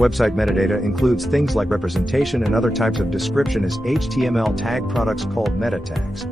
Website metadata includes things like representation and other types of description as HTML tag products called meta tags.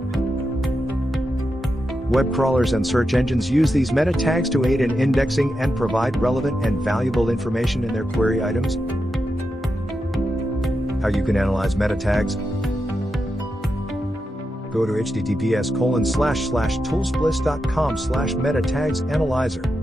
Web crawlers and search engines use these meta tags to aid in indexing and provide relevant and valuable information in their query items. How you can analyze meta tags? Go to https colon slash slash toolsbliss.com slash meta tags analyzer.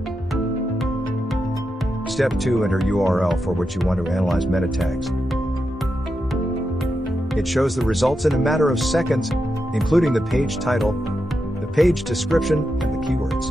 Step 2 Enter URL for which you want to analyze meta tags. It shows the results in a matter of seconds, including the page title, the page description, and the keywords.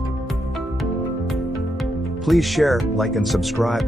Please share, like, and subscribe.